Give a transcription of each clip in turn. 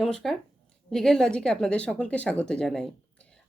নমস্কার। লিগেল লজিকে আপনাদের সকলকে স্বাগত জানাই।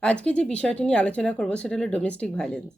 আজকে যে বিষয়টি নিয়ে আলোচনা করব সেটা হলো ডোমেস্টিক ভায়োলেন্স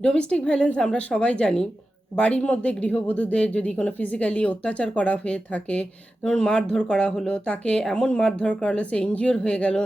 ডোমেস্টিক ভায়োলেন্স আমরা সবাই জানি, বাড়ির মধ্যে গৃহবধূদের যদি কোনো ফিজিক্যালি অত্যাচার করা হয়ে থাকে, ধরুন মারধর করা হলো, তাকে এমন মারধর করা করালো, সে ইনজিওর হয়ে গেল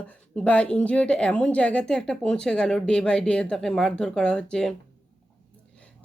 বা ইনজিওর্ড এমন জায়গাতে একটা পৌঁছে গেল ডে বাই ডে তাকে মারধর করা হচ্ছে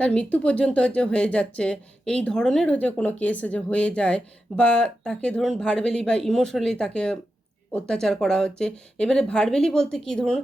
তার মৃত্যু পর্যন্ত হচ্ছে হয়ে যাচ্ছে, এই ধরনের হচ্ছে কোনো কেস হচ্ছে হয়ে যায় বা তাকে ধরুন ভার্বেলি বা ইমোশনালি তাকে অত্যাচার করা হচ্ছে, এবারে ভার্বেলি বলতে কি ধরুন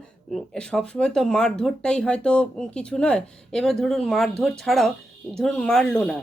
সবসময় তো মারধরটাই হয়তো কিছু নয়, এবার ধরুন মারধর ছাড়াও ধরুন মারলো না,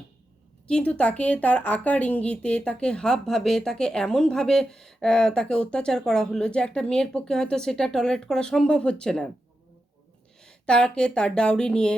কিন্তু তাকে তার আকার ইঙ্গিতে, তাকে হাবভাবে তাকে এমনভাবে তাকে অত্যাচার করা হলো যে একটা মেয়ের পক্ষে হয়তো সেটা টলারেট করা সম্ভব হচ্ছে না। তাকে তার ডাউরি নিয়ে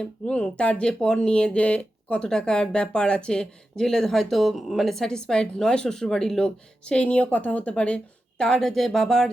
তার যে পণ নিয়ে যে কত টাকার ব্যাপার আছে যেগুলো হয়তো মানে স্যাটিসফাইড নয় শ্বশুরবাড়ির লোক, সেই নিয়েও কথা হতে পারে। তার যে বাবার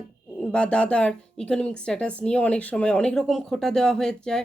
বা দাদার ইকোনমিক স্ট্যাটাস নিয়ে অনেক সময় অনেক রকম খোটা দেওয়া হয়ে যায়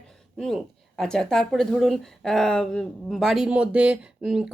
আচ্ছা তারপরে ধরুন বাড়ির মধ্যে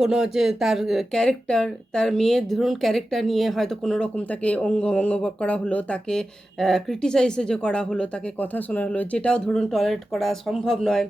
কোনো যে তার ক্যারেক্টার তার মেয়ের ধরুন ক্যারেক্টার নিয়ে হয়তো কোনো রকম তাকে অঙ্গভঙ্গ করা হলো, তাকে ক্রিটিসাইজে যে করা হলো, তাকে কথা শোনা হলো, যেটাও ধরুন টলারেট করা সম্ভব নয়।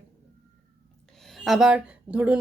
আবার ধরুন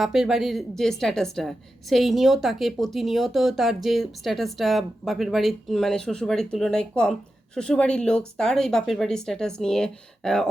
বাপের বাড়ির যে স্ট্যাটাসটা সেই নিয়েও তাকে প্রতিনিয়ত তার যে স্ট্যাটাসটা বাপের বাড়ির মানে শ্বশুরবাড়ির তুলনায় কম শ্বশুরবাড়ির লোক, তার ওই বাপের বাড়ির স্ট্যাটাস নিয়ে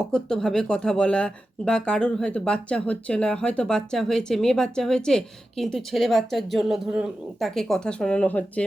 অকথ্যভাবে কথা বলা বা কারোর হয়তো বাচ্চা হচ্ছে না, হয়তো বাচ্চা হয়েছে, মেয়ে বাচ্চা হয়েছে, কিন্তু ছেলে বাচ্চার জন্য ধরুন তাকে কথা শোনানো হচ্ছে।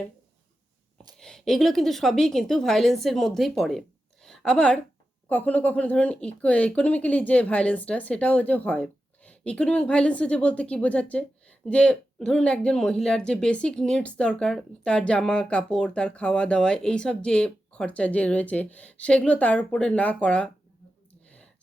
এগুলো কিন্তু সবই কিন্তু ভায়োলেন্সের মধ্যেই পড়ে। আবার কখনো কখনো ধরুন ইকো ইকোনমিক্যালি যে ভায়োলেন্সটা সেটাও যে হয়। ইকোনমিক ভায়োলেন্স যে বলতে কি বোঝাচ্ছে? যে ধরুন একজন মহিলার যে বেসিক নিডস দরকার, তার জামা কাপড় তার খাওয়া দাওয়া এইসব যে খরচা যে রয়েছে, সেগুলো তার উপরে না করা।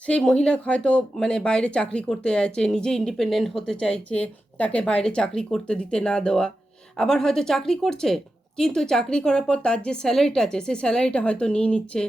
সেই মহিলা হয়তো মানে বাইরে চাকরি করতে চাইছে নিজে ইন্ডিপেন্ডেন্ট হতে চাইছে, তাকে বাইরে চাকরি করতে দিতে না দেওয়া। আবার হয়তো চাকরি করছে, কিন্তু চাকরি করার পর তার যে স্যালারিটা আছে, সেই স্যালারিটা হয়তো নিয়ে নিচ্ছে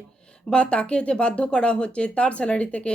বা তাকে যে বাধ্য করা হচ্ছে তার স্যালারি থেকে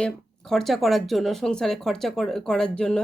খরচা করার জন্য, সংসারে খরচা করার জন্য।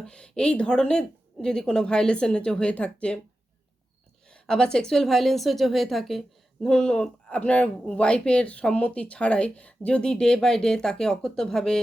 এই ধরনের যদি কোনো ভায়োলেশন হচ্ছে হয়ে থাকছে, আবার সেক্সুয়াল ভায়োলেন্সও যে হয়ে থাকে ধরুন আপনার ওয়াইফের সম্মতি ছাড়াই যদি ডে বাই ডে তাকে অকথ্যভাবে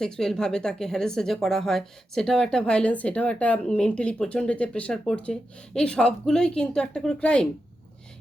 সেক্সুয়ালভাবে তাকে হ্যারেসে যে করা হয়, সেটাও একটা ভায়োলেন্স সেটাও একটা মেন্টালি প্রচণ্ড যে প্রেশার পড়ছে, এই সবগুলোই কিন্তু একটা করে ক্রাইম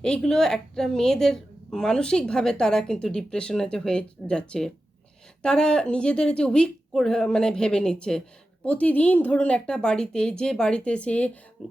এইগুলো একটা মেয়েদের মানসিকভাবে তারা কিন্তু ডিপ্রেশনে যে হয়ে যাচ্ছে। তারা নিজেদের যে উইক মানে ভেবে নিচ্ছে প্রতিদিন ধরুন একটা বাড়িতে, যে বাড়িতে সে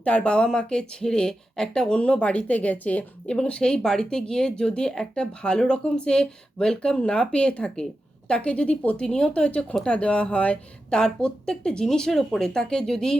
তার বাবা মাকে ছেড়ে একটা অন্য বাড়িতে গেছে এবং সেই বাড়িতে গিয়ে যদি একটা ভালো রকম সে ওয়েলকাম না পেয়ে থাকে, তাকে যদি প্রতিনিয়ত হচ্ছে খোঁটা দেওয়া হয়, তার প্রত্যেকটা জিনিসের ওপরে তাকে যদি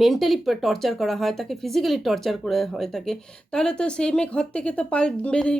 মেন্টালি টর্চার করা হয়, তাকে ফিজিক্যালি টর্চার করা হয় তাকে, তাহলে তো সেই মেয়ে ঘর থেকে তো পাল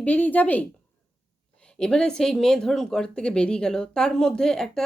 বেরিয়ে যাবেই। এবারে সেই মেয়ে ধরুন ঘর থেকে বেরিয়ে গেল, তার মধ্যে একটা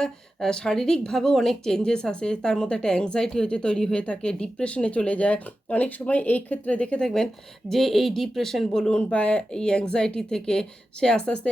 শারীরিকভাবেও অনেক চেঞ্জেস আসে, তার মধ্যে একটা অ্যাংজাইটি হয়েছে তৈরি হয়ে থাকে ডিপ্রেশনে চলে যায়। অনেক সময় এই ক্ষেত্রে দেখে থাকবেন যে এই ডিপ্রেশন বলুন বা এই অ্যাংজাইটি থেকে সে আস্তে আস্তে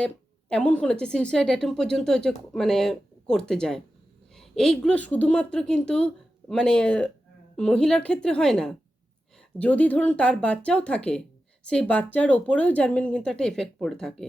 এমন কোনো হচ্ছে সুইসাইড অ্যাটেম্প পর্যন্ত হচ্ছে মানে করতে যায়। এইগুলো শুধুমাত্র কিন্তু মানে মহিলার ক্ষেত্রে হয় না। যদি ধরুন তার বাচ্চাও থাকে, সেই বাচ্চার ওপরেও জানবেন কিন্তু একটা এফেক্ট পড়ে থাকে।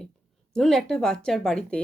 ধরুন একটা বাচ্চার বাড়িতে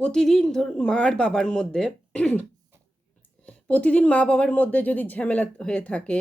প্রতিদিন ধরুন মা আর বাবার মধ্যে প্রতিদিন মা বাবার মধ্যে যদি ঝামেলা হয়ে থাকে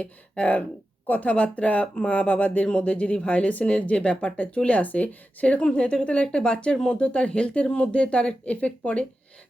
কথাবার্তা, মা বাবাদের মধ্যে যদি ভায়োলেশনের যে ব্যাপারটা চলে আসে, সেরকম থাকে তাহলে একটা বাচ্চার মধ্যে তার হেলথের মধ্যে তার এফেক্ট পড়ে।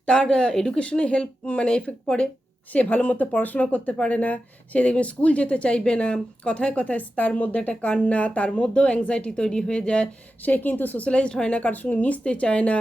তার এডুকেশনে হেল্প মানে এফেক্ট পড়ে। সে ভালো মতো পড়াশোনা করতে পারে না, সে দেখবেন স্কুল যেতে চাইবে না, কথায় কথায় তার মধ্যে একটা কান্না, তার মধ্যেও অ্যাংজাইটি তৈরি হয়ে যায়, সে কিন্তু সোশ্যালাইজড হয় না, কারোর সঙ্গে মিশতে চায় না।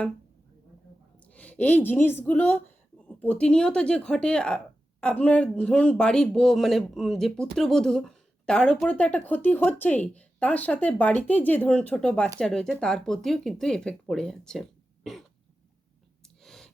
এই জিনিসগুলো প্রতিনিয়ত যে ঘটে আপনার ধরুন বাড়ির বউ মানে যে পুত্রবধূ, তার উপরে তো একটা ক্ষতি হচ্ছেই, তার সাথে বাড়িতে যে ধরুন ছোট বাচ্চা রয়েছে, তার প্রতিও কিন্তু এফেক্ট পড়ে যাচ্ছে।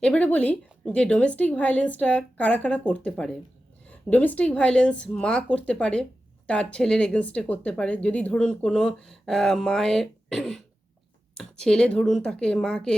এবারে বলি যে ডোমেস্টিক ভায়োলেন্সটা কারা কারা করতে পারে? ডোমেস্টিক ভায়োলেন্স মা করতে পারে, তার ছেলের এগেনস্টে করতে পারে। যদি ধরুন কোনো মায়ের ছেলে ধরুন তাকে, মাকে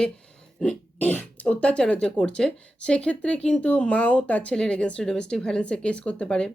অত্যাচার যে করছে, সেক্ষেত্রে কিন্তু মাও তার ছেলের এগেনস্টে ডোমেস্টিক ভায়োলেন্সে কেস করতে পারে।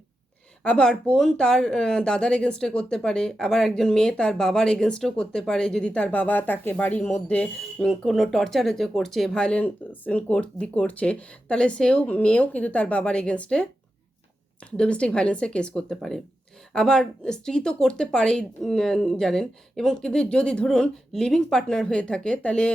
আবার বোন তার দাদার এগেনস্টে করতে পারে, আবার একজন মেয়ে তার বাবার এগেনস্টও করতে পারে, যদি তার বাবা তাকে বাড়ির মধ্যে কোনো টর্চার করছে ভায়োলেন্স করছে, তাহলে সেও, মেয়েও কিন্তু তার বাবার এগেনস্টে ডোমেস্টিক ভায়োলেন্সে কেস করতে পারে। আবার স্ত্রী তো করতে পারেই জানেন, এবং কিন্তু যদি ধরুন লিভিং পার্টনার হয়ে থাকে, তাহলে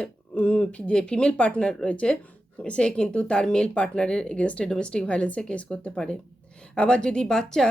যে ফিমেল পার্টনার রয়েছে, সে কিন্তু তার মেল পার্টনারের এগেনস্টে ডোমেস্টিক ভায়োলেন্সে কেস করতে পারে। আবার যদি বাচ্চা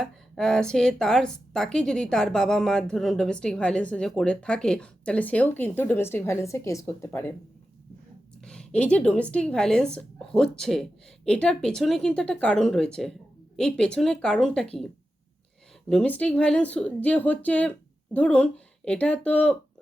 সে তার, তাকে যদি তার বাবা মা ধরুন ডোমেস্টিক ভায়োলেন্সে যে করে থাকে, তাহলে সেও কিন্তু ডোমেস্টিক ভায়োলেন্সে কেস করতে পারে। এই যে ডোমেস্টিক ভায়োলেন্স হচ্ছে, এটার পেছনে কিন্তু একটা কারণ রয়েছে। এই পেছনে কারণটা কি? ডোমেস্টিক ভায়োলেন্স যে হচ্ছে, ধরুন এটা তো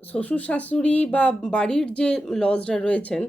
শ্বশুর শাশুড়ি বা বাড়ির যে লজরা রয়েছেন,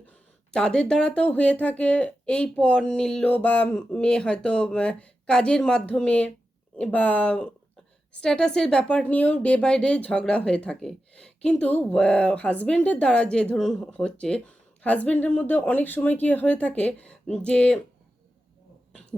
তাদের দ্বারা তো হয়ে থাকে, এই পর নিল বা মেয়ে হয়তো কাজের মাধ্যমে বা স্ট্যাটাসের ব্যাপার নিয়েও ডে বাই ডে ঝগড়া হয়ে থাকে। কিন্তু হাজব্যান্ডের দ্বারা যে ধরুন হচ্ছে হাজব্যান্ডের মধ্যে অনেক সময় কী হয়ে থাকে যে,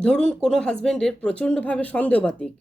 ধরুন কোনো হাজব্যান্ডের প্রচণ্ডভাবে সন্দেহবাতিক,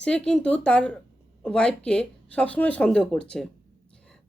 সে কিন্তু তার ওয়াইফকে সবসময় সন্দেহ করছে।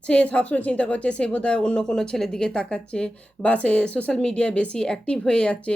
সে সবসময় চিন্তা করছে, সে বোধহয় অন্য কোনো ছেলের দিকে তাকাচ্ছে বা সে সোশ্যাল মিডিয়ায় বেশি অ্যাক্টিভ হয়ে যাচ্ছে।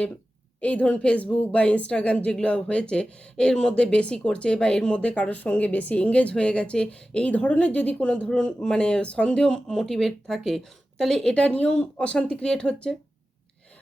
এই ধরুন ফেসবুক বা ইনস্টাগ্রাম যেগুলো হয়েছে, এর মধ্যে বেশি করছে বা এর মধ্যে কারোর সঙ্গে বেশি এঙ্গেজ হয়ে গেছে, এই ধরনের যদি কোনো ধরুন মানে সন্দেহ মোটিভেট থাকে, তাহলে এটা নিয়েও অশান্তি ক্রিয়েট হচ্ছে।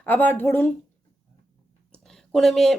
আবার ধরুন কোনো মেয়ে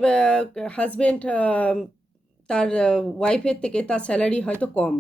হাজব্যান্ড তার ওয়াইফের থেকে তার স্যালারি হয়তো কম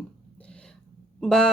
বা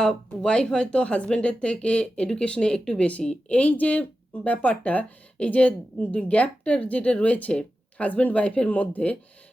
ওয়াইফ হয়তো হাজব্যান্ডের থেকে এডুকেশনে একটু বেশি। এই যে ব্যাপারটা, এই যে গ্যাপটার যেটা রয়েছে হাজব্যান্ড ওয়াইফের মধ্যে,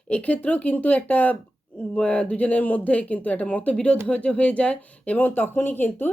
এক্ষেত্রেও কিন্তু একটা দুজনের মধ্যে কিন্তু একটা মতবিরোধ হয়ে যায় এবং তখনই কিন্তু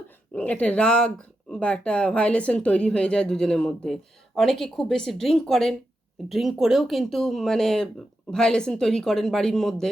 একটা রাগ বা একটা ভায়োলেশন তৈরি হয়ে যায় দুজনের মধ্যে। অনেকে খুব বেশি ড্রিঙ্ক করেন ড্রিঙ্ক করেও কিন্তু মানে ভায়োলেশন তৈরি করেন বাড়ির মধ্যে।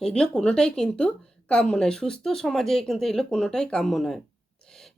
এগুলো কোনোটাই কিন্তু কাম্য নয়, সুস্থ সমাজে কিন্তু এগুলো কোনোটাই কাম্য নয়।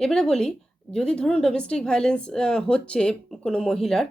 এবারে বলি যদি ধরুন ডোমেস্টিক ভায়োলেন্স হচ্ছে কোনো মহিলার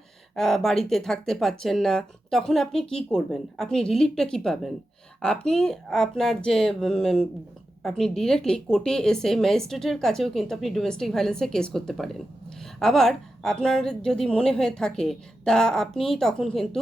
বাড়িতে থাকতে পাচ্ছেন না, তখন আপনি কি করবেন? আপনি রিলিফটা কি পাবেন? আপনি আপনার যে আপনি ডিরেক্টলি কোর্টে এসে ম্যাজিস্ট্রেটের কাছেও কিন্তু আপনি ডোমেস্টিক ভায়োলেন্সে কেস করতে পারেন। আবার আপনার যদি মনে হয়ে থাকে, তা আপনি তখন কিন্তু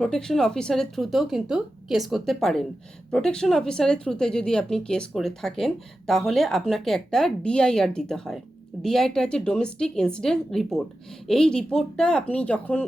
প্রোটেকশন অফিসারের থ্রুতেও কিন্তু কেস করতে পারেন। প্রোটেকশন অফিসারের থ্রুতে যদি আপনি কেস করে থাকেন, তাহলে আপনাকে একটা ডিআইআর দিতে হয়। ডিআইটা হচ্ছে ডোমেস্টিক ইনসিডেন্ট রিপোর্ট এই রিপোর্টটা আপনি যখন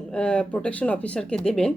প্রোটেকশন অফিসারকে দেবেন,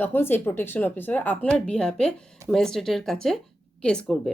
তখন সেই প্রোটেকশন অফিসার আপনার বিহাফে ম্যাজিস্ট্রেটের কাছে কেস করবে।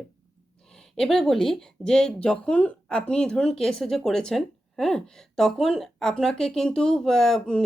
এবারে বলি যে, যখন আপনি ধরুন কেস যে করেছেন হ্যাঁ তখন আপনাকে কিন্তু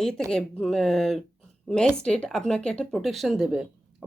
ইয়ে থেকে ম্যাজিস্ট্রেট আপনাকে একটা প্রোটেকশন দেবে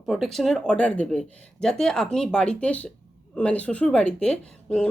প্রোটেকশনের অর্ডার দেবে, যাতে আপনি বাড়িতে মানে শ্বশুর বাড়িতে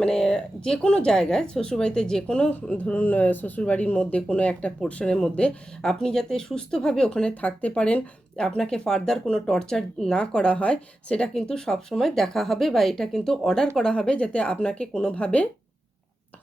মানে যে কোনো জায়গায়, শ্বশুরবাড়িতে যে কোনো ধরুন শ্বশুরবাড়ির মধ্যে কোনো একটা পোর্শনের মধ্যে আপনি যাতে সুস্থভাবে ওখানে থাকতে পারেন, আপনাকে ফার্দার কোনো টর্চার না করা হয়, সেটা কিন্তু সব সময় দেখা হবে বা এটা কিন্তু অর্ডার করা হবে যাতে আপনাকে কোনোভাবে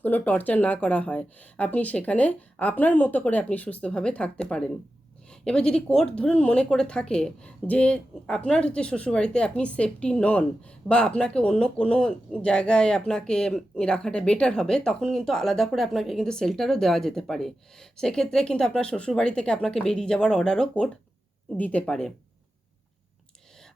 কোনো টর্চার না করা হয়। আপনি সেখানে আপনার মতো করে আপনি সুস্থভাবে থাকতে পারেন। এবার যদি কোর্ট ধরুন মনে করে থাকে যে আপনার হচ্ছে শ্বশুরবাড়িতে আপনি সেফটি নন বা আপনাকে অন্য কোনো জায়গায় আপনাকে রাখাটা বেটার হবে, তখন কিন্তু আলাদা করে আপনাকে কিন্তু শেল্টারও দেওয়া যেতে পারে। সেক্ষেত্রে কিন্তু আপনার শ্বশুরবাড়ি থেকে আপনাকে বেরিয়ে যাওয়ার অর্ডারও কোর্ট দিতে পারে।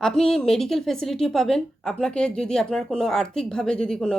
আপনি মেডিকেল ফেসিলিটিও পাবেন। আপনাকে যদি আপনার কোনো আর্থিকভাবে যদি কোনো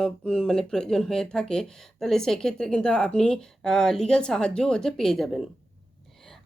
মানে প্রয়োজন হয়ে থাকে, তাহলে সেক্ষেত্রে কিন্তু আপনি লিগ্যাল সাহায্যও হচ্ছে পেয়ে যাবেন।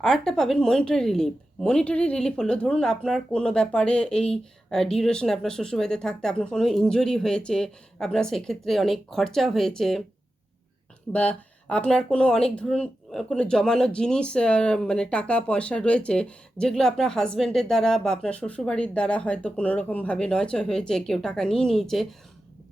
আরেকটা পাবেন মনিটারি রিলিফ মনিটারি রিলিফ হলো ধরুন আপনার কোনো ব্যাপারে এই ডিউরেশন আপনার শ্বশুরবাড়িতে থাকতে আপনার কোনো ইনজুরি হয়েছে, আপনার সেক্ষেত্রে অনেক খরচা হয়েছে, বা আপনার কোনো অনেক ধরুন, কোনো জমানো জিনিস মানে টাকা পয়সা রয়েছে, যেগুলো আপনার হাজব্যান্ডের দ্বারা বা আপনার শ্বশুরবাড়ির দ্বারা হয়তো কোনো রকমভাবে নয়চয় হয়েছে, কেউ টাকা নিয়ে নিয়েছে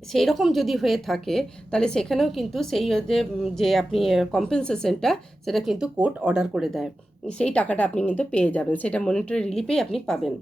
সেই রকম যদি হয়ে থাকে, তাহলে সেখানেও কিন্তু সেই যে যে আপনি কম্পেনসেশনটা সেটা কিন্তু কোর্ট অর্ডার করে দেয়। সেই টাকাটা আপনি কিন্তু পেয়ে যাবেন, সেটা মনিটরি রিলিফেই আপনি পাবেন।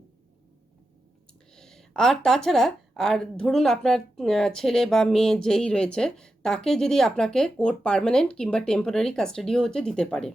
আর তাছাড়া, আর ধরুন আপনার ছেলে বা মেয়ে যেই রয়েছে, তাকে যদি আপনাকে কোর্ট পার্মানেন্ট কিংবা টেম্পোরারি কাস্টাডিও হচ্ছে দিতে পারে।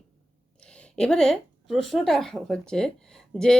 এবারে প্রশ্নটা হচ্ছে যে,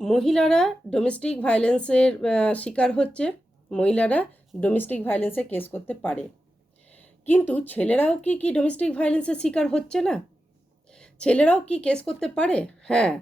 মহিলারা ডোমেস্টিক ভায়োলেন্সের শিকার হচ্ছে, মহিলারা ডোমেস্টিক ভায়োলেন্সে কেস করতে পারে। কিন্তু ছেলেরাও কি কি ডোমেস্টিক ভায়োলেন্সের শিকার হচ্ছে না? ছেলেরাও কি কেস করতে পারে? হ্যাঁ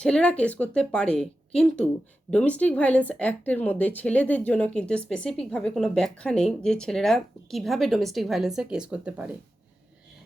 ছেলেরা কেস করতে পারে। কিন্তু ডোমেস্টিক ভায়োলেন্স অ্যাক্টের মধ্যে ছেলেদের জন্য কিন্তু স্পেসিফিকভাবে কোনো ব্যাখ্যা নেই যে ছেলেরা কীভাবে ডোমেস্টিক ভায়োলেন্সে কেস করতে পারে।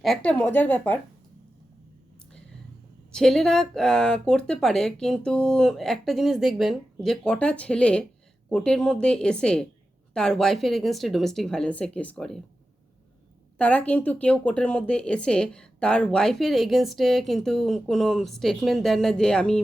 একটা মজার ব্যাপার, ছেলেরা করতে পারে, কিন্তু একটা জিনিস দেখবেন যে কটা ছেলে কোর্টের মধ্যে এসে তার ওয়াইফের এগেনস্টে ডোমেস্টিক ভায়োলেন্সে কেস করে। তারা কিন্তু কেউ কোর্টের মধ্যে এসে তার ওয়াইফের এগেনস্টে কিন্তু কোনো স্টেটমেন্ট দেন না যে আমি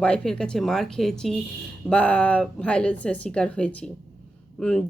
ওয়াইফের কাছে মার খেয়েছি বা ভায়োলেন্সের শিকার হয়েছি।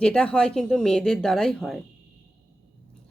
যেটা হয় কিন্তু মেয়েদের দ্বারাই হয়।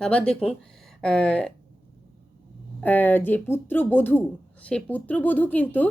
আবার দেখুন যে পুত্রবধূ, সেই পুত্রবধূ কিন্তু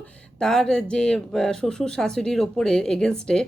তার যে শ্বশুর শাশুড়ির ওপরে এগেনস্টে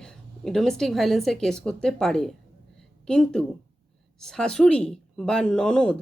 ডোমেস্টিক ভায়োলেন্সে কেস করতে পারে। কিন্তু শাশুড়ি বা ননদ,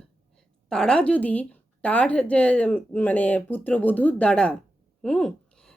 তারা যদি তার যে মানে পুত্রবধূর দ্বারা, হুম,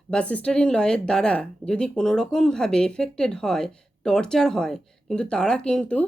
বা সিস্টার ইন লয়ের দ্বারা যদি কোনো রকমভাবে এফেক্টেড হয় টর্চার হয়, কিন্তু তারা কিন্তু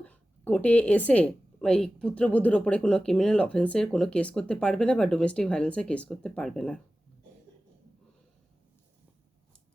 কোর্টে এসে এই পুত্রবধূর ওপরে কোনো ক্রিমিনাল অফেন্সের কোনো কেস করতে পারবে না বা ডোমেস্টিক ভায়োলেন্সে কেস করতে পারবে না।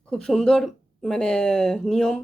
খুব সুন্দর মানে নিয়ম।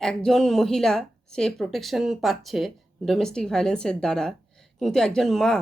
একজন মহিলা সে প্রোটেকশন পাচ্ছে ডোমেস্টিক ভায়োলেন্সের দ্বারা। কিন্তু একজন মা,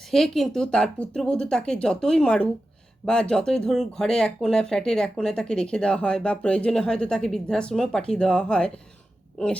সে কিন্তু তার পুত্রবধূ তাকে যতই মারুক বা যতই ধরুক ঘরে এক কোণায় ফ্ল্যাটের এক কোণায় তাকে রেখে দেওয়া হয় বা প্রয়োজনে হয়তো তাকে বৃদ্ধাশ্রমেও পাঠিয়ে দেওয়া হয়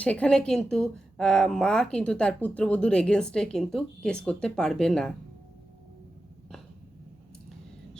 সেখানে কিন্তু মা কিন্তু তার পুত্রবধূর এগেনস্টে কিন্তু কেস করতে পারবে না।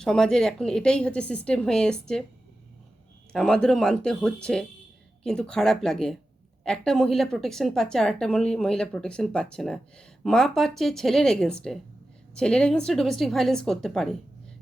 সমাজের এখন এটাই হচ্ছে সিস্টেম হয়ে এসছে। আমাদেরও মানতে হচ্ছে, কিন্তু খারাপ লাগে। একটা মহিলা প্রোটেকশন পাচ্ছে আর একটা মহিলা প্রোটেকশন পাচ্ছে না। মা পাচ্ছে ছেলের এগেনস্টে ছেলের এগেনস্টে ডোমেস্টিক ভায়োলেন্স করতে পারে,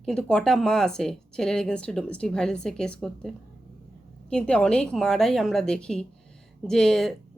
কিন্তু কটা মা আসে ছেলের এগেনস্টে ডোমেস্টিক ভায়োলেন্সে কেস করতে? কিন্তু অনেক মারাই আমরা দেখি যে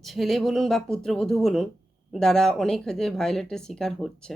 ছেলে বলুন বা পুত্রবধূ বলুন, দ্বারা অনেক যে ভায়োলেটের শিকার হচ্ছে।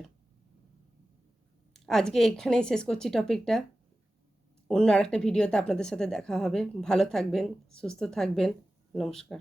আজকে এখানেই শেষ করছি টপিকটা অন্য আরেকটা ভিডিওতে আপনাদের সাথে দেখা হবে। ভালো থাকবেন, সুস্থ থাকবেন। নমস্কার।